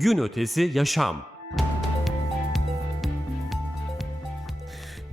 Gün ötesi yaşam.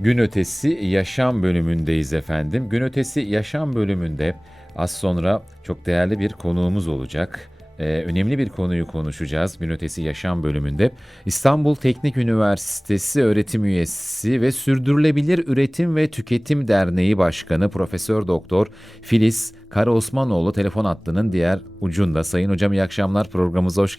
Gün ötesi yaşam bölümündeyiz efendim. Gün ötesi yaşam bölümünde az sonra çok değerli bir konuğumuz olacak. Ee, önemli bir konuyu konuşacağız gün ötesi yaşam bölümünde. İstanbul Teknik Üniversitesi öğretim üyesi ve Sürdürülebilir Üretim ve Tüketim Derneği Başkanı Profesör Doktor Filiz Karaosmanoğlu telefon hattının diğer ucunda. Sayın hocam iyi akşamlar programımıza hoş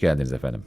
geldiniz efendim.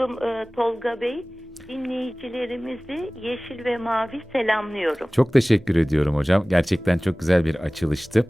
Buldum e, Tolga Bey. Dinleyicilerimizi yeşil ve mavi selamlıyorum. Çok teşekkür ediyorum hocam. Gerçekten çok güzel bir açılıştı.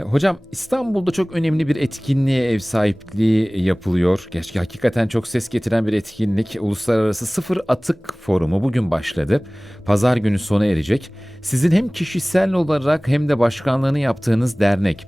Hocam İstanbul'da çok önemli bir etkinliğe ev sahipliği yapılıyor. Gerçi hakikaten çok ses getiren bir etkinlik. Uluslararası Sıfır Atık Forumu bugün başladı. Pazar günü sona erecek. Sizin hem kişisel olarak hem de başkanlığını yaptığınız dernek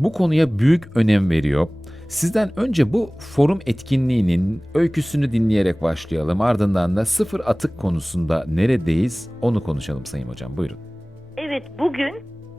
bu konuya büyük önem veriyor. Sizden önce bu forum etkinliğinin öyküsünü dinleyerek başlayalım. Ardından da sıfır atık konusunda neredeyiz onu konuşalım Sayın Hocam. Buyurun. Evet bugün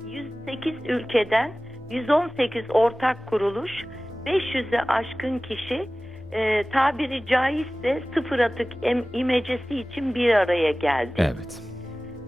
108 ülkeden 118 ortak kuruluş, 500'e aşkın kişi e, tabiri caizse sıfır atık em, imecesi için bir araya geldi. Evet.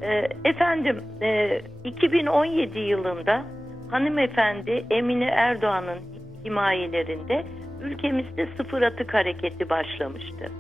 E, efendim e, 2017 yılında hanımefendi Emine Erdoğan'ın himayelerinde ülkemizde sıfır atık hareketi başlamıştı.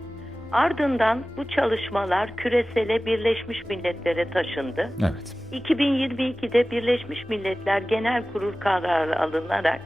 Ardından bu çalışmalar küresele Birleşmiş Milletler'e taşındı. Evet. 2022'de Birleşmiş Milletler Genel Kurul kararı alınarak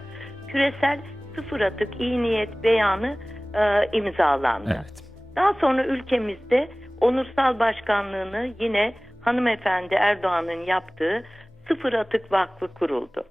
küresel sıfır atık iyi niyet beyanı e, imzalandı. Evet. Daha sonra ülkemizde onursal başkanlığını yine hanımefendi Erdoğan'ın yaptığı Sıfır Atık Vakfı kuruldu.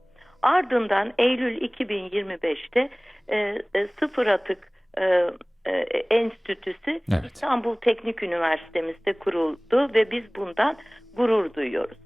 Ardından Eylül 2025'te e, e, Sıfır Atık e, e, Enstitüsü Evet. İstanbul Teknik Üniversitemizde kuruldu ve biz bundan gurur duyuyoruz.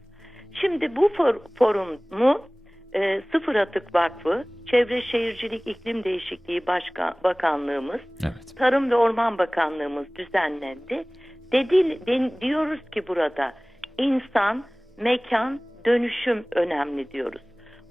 Şimdi bu for- forumu e, Sıfır Atık Vakfı, Çevre Şehircilik İklim Değişikliği Başkan Bakanlığımız, Evet. Tarım ve Orman Bakanlığımız düzenlendi. Dedi, den- diyoruz ki burada insan, mekan, dönüşüm önemli diyoruz.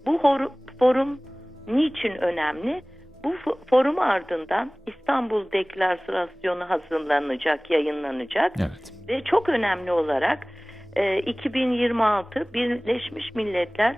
Bu forum niçin önemli? Bu fo- forum ardından İstanbul Deklarasyonu hazırlanacak, yayınlanacak Evet. ve çok önemli olarak e, 2026 Birleşmiş Milletler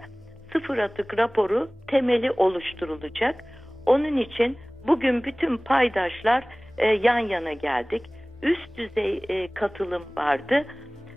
Sıfır Atık raporu temeli oluşturulacak. Onun için bugün bütün paydaşlar e, yan yana geldik. Üst düzey e, katılım vardı.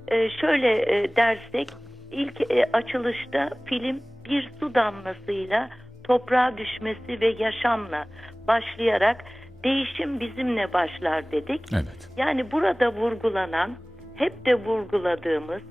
E, şöyle e, dersek ilk e, açılışta film bir su damlasıyla toprağa düşmesi ve yaşamla başlayarak değişim bizimle başlar dedik. Evet. Yani burada vurgulanan, hep de vurguladığımız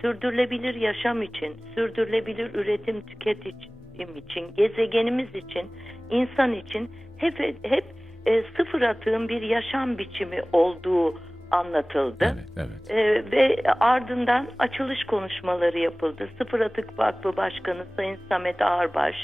sürdürülebilir yaşam için, sürdürülebilir üretim tüketim için, gezegenimiz için, insan için hep hep e, sıfır atığın bir yaşam biçimi olduğu anlatıldı. Evet. Evet. Ee, ve ardından açılış konuşmaları yapıldı. Sıfır Atık Vakfı Başkanı Sayın Samet Ağarbaş,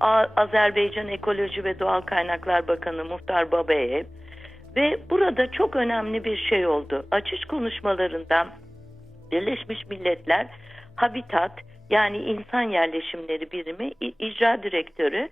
A- Azerbaycan Ekoloji ve Doğal Kaynaklar Bakanı Muhtar Babaev ve burada çok önemli bir şey oldu. Açış konuşmalarından Birleşmiş Milletler Habitat yani insan yerleşimleri birimi icra direktörü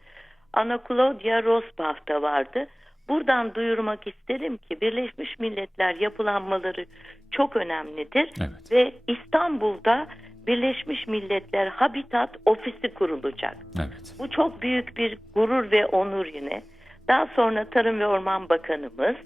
Ana Claudia Rosbach da vardı. Buradan duyurmak isterim ki Birleşmiş Milletler yapılanmaları çok önemlidir Evet. ve İstanbul'da Birleşmiş Milletler Habitat Ofisi kurulacak. Evet. Bu çok büyük bir gurur ve onur yine. Daha sonra Tarım ve Orman Bakanımız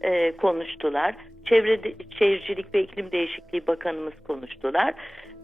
e, konuştular. Çevre Şehircilik ve İklim Değişikliği Bakanımız konuştular.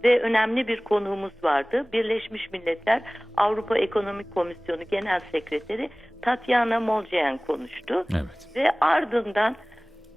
Ve önemli bir konuğumuz vardı. Birleşmiş Milletler Avrupa Ekonomik Komisyonu Genel Sekreteri Tatyana Molceyan konuştu. Evet. Ve ardından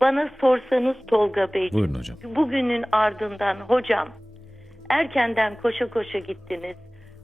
bana sorsanız Tolga Bey, Buyurun hocam. bugünün ardından hocam erkenden koşa koşa gittiniz.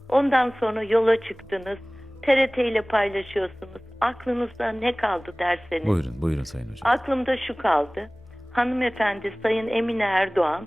Ondan sonra yola çıktınız. TRT ile paylaşıyorsunuz. Aklınızda ne kaldı derseniz. Buyurun. Buyurun Sayın Hocam. Aklımda şu kaldı. Hanımefendi Sayın Emine Erdoğan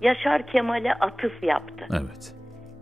Yaşar Kemal'e atıf yaptı. Evet.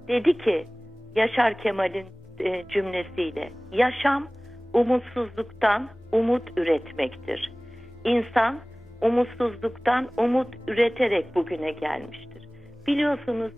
Dedi ki Yaşar Kemal'in e, cümlesiyle yaşam umutsuzluktan umut üretmektir. İnsan umutsuzluktan umut üreterek bugüne gelmiştir. Biliyorsunuz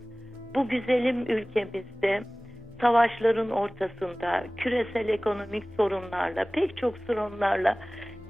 bu güzelim ülkemizde savaşların ortasında küresel ekonomik sorunlarla pek çok sorunlarla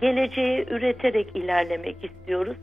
geleceği üreterek ilerlemek istiyoruz.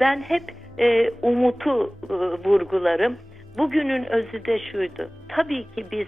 Ben hep e, umutu e, vurgularım. Bugünün özü de şuydu. Tabii ki biz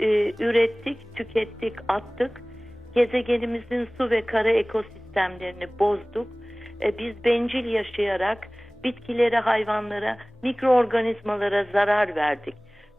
e, ürettik, tükettik, attık. Gezegenimizin su ve kara ekosistemlerini bozduk. E, biz bencil yaşayarak bitkilere, hayvanlara, mikroorganizmalara zarar verdik.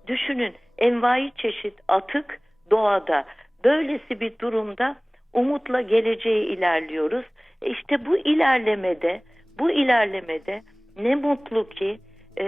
Düşünün envai çeşit atık doğada. Böylesi bir durumda umutla geleceğe ilerliyoruz. E İşte bu ilerlemede, bu ilerlemede ne mutlu ki e,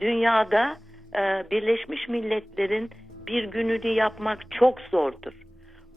dünyada e, Birleşmiş Milletler'in bir gününü yapmak çok zordur.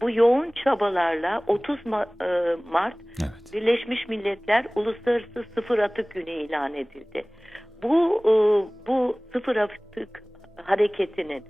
Bu yoğun çabalarla 30 Ma- e, Mart Evet. Birleşmiş Milletler Uluslararası Sıfır Atık Günü ilan edildi. Bu e, bu sıfır atık hareketinin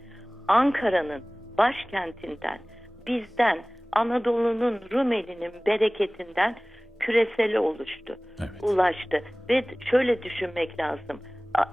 Ankara'nın başkentinden bizden Anadolu'nun Rumeli'nin bereketinden küresele oluştu, Evet. ulaştı. Ve şöyle düşünmek lazım.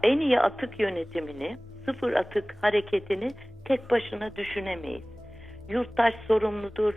En iyi atık yönetimini, sıfır atık hareketini tek başına düşünemeyiz. Yurttaş sorumludur,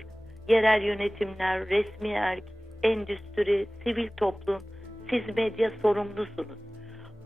yerel yönetimler, resmi erk, endüstri, sivil toplum, siz medya sorumlusunuz.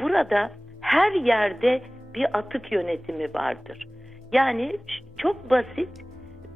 Burada her yerde bir atık yönetimi vardır. Yani çok basit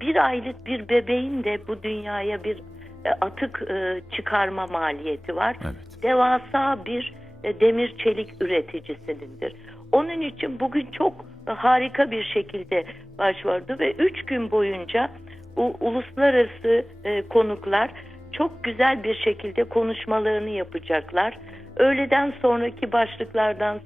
bir aylık bir bebeğin de bu dünyaya bir e, atık e, çıkarma maliyeti var. Evet. Devasa bir e, demir çelik üreticisindir. Onun için bugün çok harika bir şekilde başvurdu ve üç gün boyunca u- uluslararası e, konuklar çok güzel bir şekilde konuşmalarını yapacaklar. Öğleden sonraki başlıklardan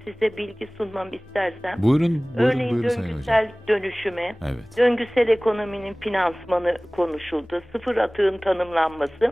size bilgi sunmam istersem. Buyurun, buyurun, Örneğin buyurun Sayın Hocam. döngüsel dönüşüme, Evet. döngüsel ekonominin finansmanı konuşuldu. Sıfır atığın tanımlanması.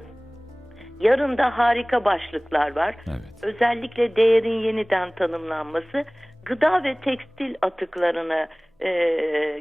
Yarın da harika başlıklar var. Evet. Özellikle değerin yeniden tanımlanması, gıda ve tekstil atıklarına e,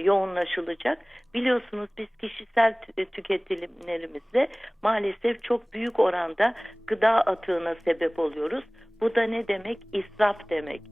yoğunlaşılacak. Biliyorsunuz biz kişisel tü- tüketimlerimizle maalesef çok büyük oranda gıda atığına sebep oluyoruz. Bu da ne demek? İsraf demek.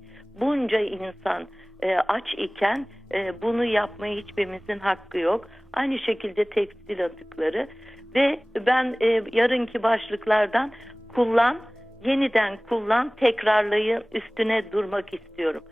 Bunca insan e, aç iken e, bunu yapmaya hiçbirimizin hakkı yok. Aynı şekilde tekstil atıkları ve ben e, yarınki başlıklardan kullan, yeniden kullan, tekrarlayın üstüne durmak istiyorum.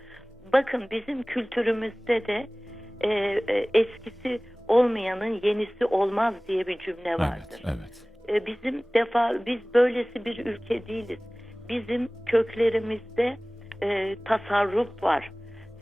Bakın bizim kültürümüzde de e, e, eskisi olmayanın yenisi olmaz diye bir cümle vardır. Evet. Evet. E, bizim defa biz böylesi bir ülke değiliz. Bizim köklerimizde e, tasarruf var,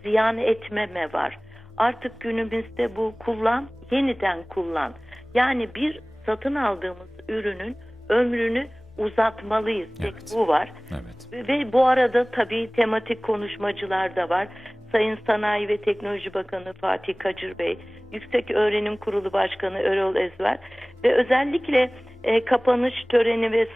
ziyan etmeme var. Artık günümüzde bu kullan, yeniden kullan. Yani bir satın aldığımız ürünün ömrünü uzatmalıyız. Tek Evet. bu var. Evet. Ve bu arada tabii tematik konuşmacılar da var. Sayın Sanayi ve Teknoloji Bakanı Fatih Kacır Bey, Yüksek Öğrenim Kurulu Başkanı Erol Ezver ve özellikle e, kapanış töreni ve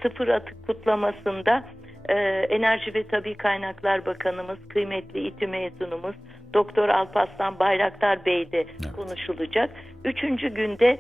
sıfır atık kutlamasında e, Enerji ve Tabi Kaynaklar Bakanımız, kıymetli İTÜ mezunumuz Doktor Alparslan Bayraktar Bey de konuşulacak. Üçüncü günde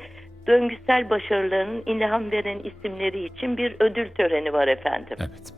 döngüsel başarılarının ilham veren isimleri için bir ödül töreni var efendim. Evet.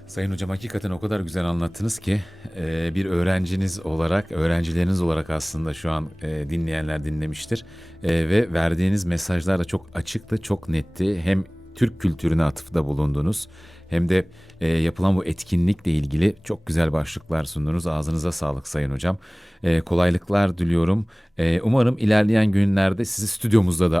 Sayın Hocam hakikaten o kadar güzel anlattınız ki e, bir öğrenciniz olarak, öğrencileriniz olarak aslında şu an e, dinleyenler dinlemiştir. E, ve verdiğiniz mesajlar da çok açıktı, çok netti. Hem Türk kültürüne atıfta bulundunuz hem de e, yapılan bu etkinlikle ilgili çok güzel başlıklar sundunuz. Ağzınıza sağlık Sayın Hocam. E, kolaylıklar diliyorum. E, umarım ilerleyen günlerde sizi stüdyomuzda da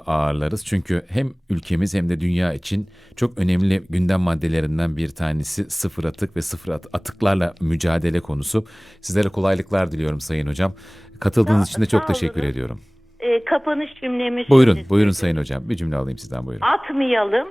ağırlarız. Çünkü hem ülkemiz hem de dünya için çok önemli gündem maddelerinden bir tanesi sıfır atık ve sıfır at- atıklarla mücadele konusu. Sizlere kolaylıklar diliyorum Sayın Hocam. Katıldığınız Sağ- için de çok teşekkür olun. ediyorum. E, kapanış cümlemiz Buyurun, buyurun. Sayın Hocam. Bir cümle alayım sizden buyurun. Atmayalım,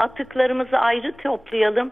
atıklarımızı ayrı toplayalım.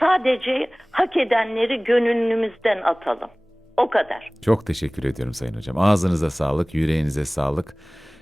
Sadece hak edenleri gönlümüzden atalım. O kadar. Çok teşekkür ediyorum Sayın Hocam. Ağzınıza sağlık, yüreğinize sağlık.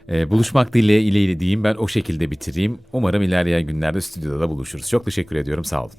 Ee, buluşmak dileğiyle diyeyim ben o şekilde bitireyim. Umarım ilerleyen günlerde stüdyoda da buluşuruz. Çok teşekkür ediyorum. Sağ olun.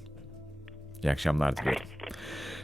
İyi akşamlar diliyorum.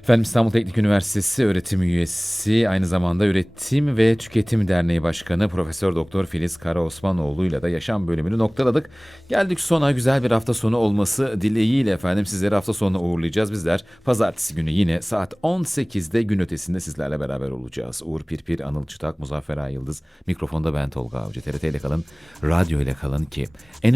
Efendim İstanbul Teknik Üniversitesi öğretim üyesi, aynı zamanda Üretim ve Tüketim Derneği Başkanı Profesör Doktor Filiz Karaosmanoğlu ile de yaşam bölümünü noktaladık. Geldik sona güzel bir hafta sonu olması dileğiyle efendim sizleri hafta sonuna uğurlayacağız. Bizler pazartesi günü yine saat 18'de gün ötesinde sizlerle beraber olacağız. Uğur Pirpir, Anıl Çıtak, Muzaffer Ay Yıldız, mikrofonda ben Tolga Avcı. TRT ile kalın, radyo ile kalın ki en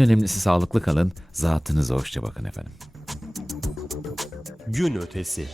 önemlisi sağlıklı kalın, zatınıza hoşça bakın efendim. Gün ötesi.